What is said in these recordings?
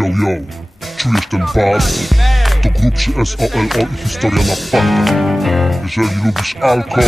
Yo, yo, czujesz ten bas? To grubszy SOLO i historia na faktach Jeżeli lubisz alko,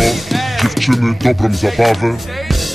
dziewczyny, dobrą zabawę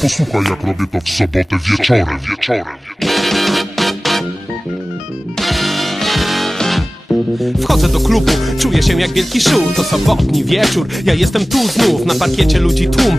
Posłuchaj jak robię to w sobotę wieczorem, wieczorem Wchodzę do klubu, czuję się jak wielki szur To sobotni wieczór, ja jestem tu znów. Na parkiecie ludzi tłum,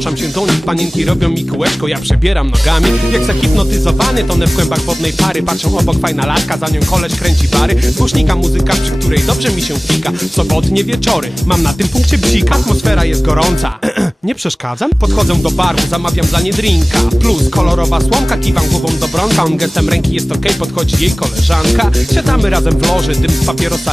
podłączam się do nich Panienki robią mi kółeczko, ja przebieram nogami. Jak zahipnotyzowany, tonę w kłębach wodnej pary Patrzą obok fajna laska, za nią koleś kręci bary. Głośnika muzyka, przy której dobrze mi się pika. Sobotnie wieczory, mam na tym punkcie bzika Atmosfera jest gorąca, nie przeszkadzam? Podchodzę do baru, zamawiam dla nie drinka. Plus kolorowa słomka, kiwam głową do bronka. On gestem ręki jest okej, podchodzi jej koleżanka. Siadamy razem w loży, dym z papierosa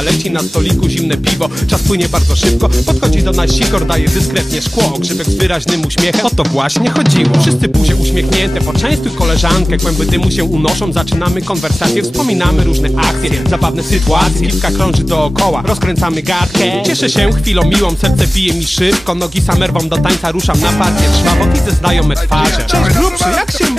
leci Na stoliku zimne piwo, czas płynie bardzo szybko. Podchodzi do nas sikor, daje dyskretnie szkło. Grzybek z wyraźnym uśmiechem, o to właśnie chodziło. Wszyscy buzie uśmiechnięte, poczęstuj koleżankę. Kłęby dymu się unoszą, zaczynamy konwersację. Wspominamy różne akcje, zabawne sytuacje. Kilka krąży dookoła, rozkręcamy gadkę. Cieszę się chwilą miłą, serce bije mi szybko. Nogi samerwą do tańca, ruszam na parkiet Żwawo widzę znajome twarze. Cześć grubszy, jak się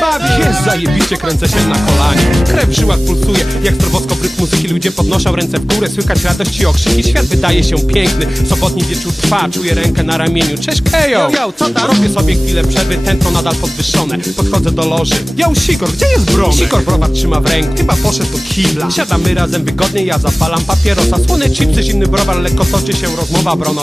bawisz? Jest zajebiście, kręcę się na kolanie. Krew w żyłach pulsuje, jak stroboskop rytm muzyki. Ludzie podnoszą ręce w górę, słychać radość i okrzyki. Świat wydaje się piękny, sobotni wieczór trwa Czuję rękę na ramieniu, cześć Kejo! Yo, yo, co tam? Robię sobie chwilę przerwy, tętno nadal podwyższone. Podchodzę do loży, yo Sikor, gdzie jest Bronek? Sikor browar trzyma w ręku, chyba poszedł do kibla. Siadamy razem wygodnie, ja zapalam papierosa. Słone chipsy, zimny browar, lekko toczy się rozmowa. Brono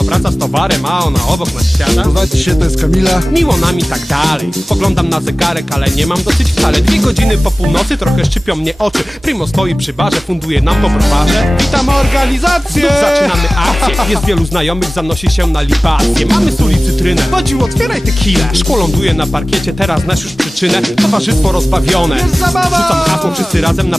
wraca z towarem, a ona obok nas siada się, to jest Kamila. Miło nam i tak dalej. Spoglądam na zegarek, ale nie mam dosyć wcale. Dwie godziny po północy, trochę szczypią mnie oczy. Primo stoi przy barze, funduje nam po browarze. Witam organizację! Znów zaczynamy akcję. Jest wielu znajomych, zanosi się na libację Mamy sól i cytrynę Chodził, otwieraj tequilę Szkło ląduje na parkiecie, teraz znasz już przyczynę. Towarzystwo rozbawione. Jest zabawa! Rzucam hasło, wszyscy razem na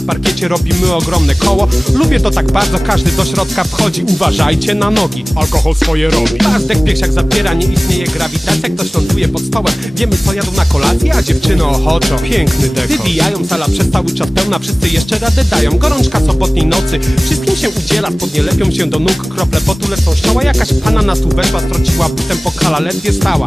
parkiecie Robimy ogromne koło. Lubię to tak bardzo, każdy do środka wchodzi. Uważajcie na nogi, alkohol swoje robi. Pazdek piersiak zapiera, nie istnieje grawitacja Ktoś ląduje pod stołem, wiemy co jadą na kolację A dziewczyny ochoczą, piękny dekor. Wybijają, sala przez cały czas pełna Wszyscy jeszcze radę dają, gorączka sobotniej nocy. Wszystkim się udziela, spodnie lepią się do nóg Krople potu lecą z czoła, jakaś pana na tu weszła Strociła butem pokala, ledwie stała.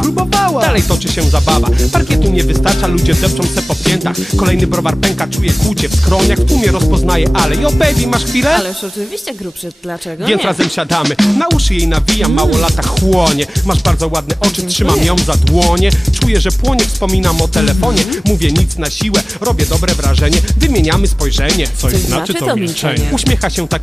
Próbowała! Dalej toczy się zabawa, parkietu nie wystarcza Ludzie depczą se po piętach. Kolejny browar pęka, czuje kłucie w skroniach W tłumie rozpoznaje, ale. Yo baby, masz chwilę? Ależ oczywiście grubszy, dlaczego Więc nie? razem siadamy, na uszy jej nawijam, mało lata chłonie. Masz bardzo ładne oczy, trzymam ją za dłonie. Czuję, że płonie, wspominam o telefonie. Mówię nic na siłę, robię dobre wrażenie. Wymieniamy spojrzenie, coś, Coś znaczy znaczy to milczenie. Uśmiecha się tak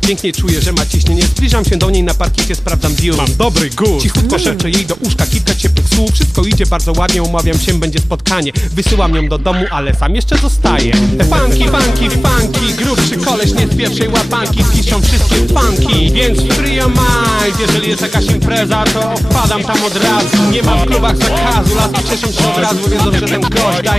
pięknie, czuję, że ma ciśnienie. Zbliżam się do niej na parkiecie, sprawdzam deal. Mam dobry gust. Cichutko szepczę jej do uszka kilka ciepłych słów. Wszystko idzie bardzo ładnie, umawiam się, będzie spotkanie. Wysyłam ją do domu, ale sam jeszcze zostaję. Funky, funky, funky Grubszy koleś nie z pierwszej łapanki. Piszą wszystkie funky Więc free your mind Jeżeli jest jakaś impreza, to wpadam tam od razu. Nie ma w klubach zakazu. Laski cieszą się od razu, wiedzą, że ten gość Da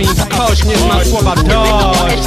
im kość, nie zna słowa dość.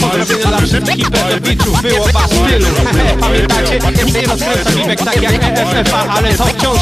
Pozdrowienia dla wszystkich pedowiczów Było was stylu Pamiętacie? Nikt nie rozkręca liwek tak jak ESFA Ale to wciąż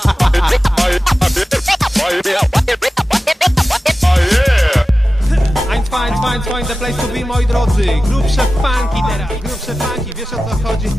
trwa. Zwei, eins, zwei, the place to be, moi drodzy. Grubsze funky teraz, grubsze funky, wiesz o co chodzi?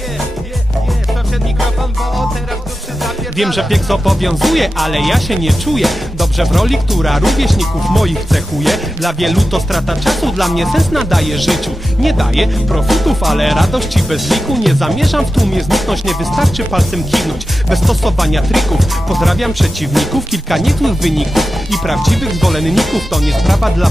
yeah, yeah, yeah, przed mikrofon, bo teraz zapierdala Wiem, że piek zobowiązuje, ale ja się nie czuję. Dobrze w roli, która rówieśników moich cechuje. Dla wielu to strata czasu, dla mnie sens nadaje życiu. Nie daje profitów, ale radości bez liku Nie zamierzam. W tłumie zniknąć, nie wystarczy palcem kiwnąć. Bez stosowania trików, pozdrawiam przeciwników Kilka niezłych wyników i prawdziwych zwolenników. To nie sprawa dla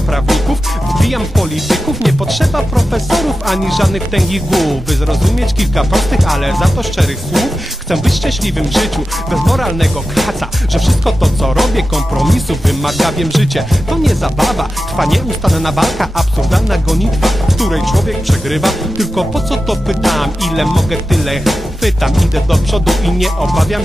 prawników, wbijam polityków. Nie potrzeba profesorów ani żadnych tęgich głów By zrozumieć kilka prostych, ale za to szczerych słów. Chcę być szczęśliwym w życiu, bez moralnego kaca Że wszystko to co robię, kompromisu wymaga Wiem życie, to nie zabawa Trwa nieustanna walka, absurdalna gonitwa W której człowiek przegrywa. Tylko po co to pytam, ile mogę tyle chwytam Idę do przodu i nie obawiam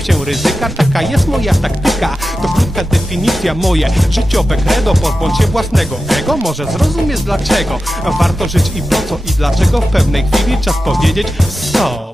się ryzyka. Taka jest moja taktyka, to krótka definicja. Moje Życiowe credo, pozbądź się własnego ego. Może zrozumiesz dlaczego Warto żyć i po co i dlaczego W pewnej chwili czas powiedzieć stop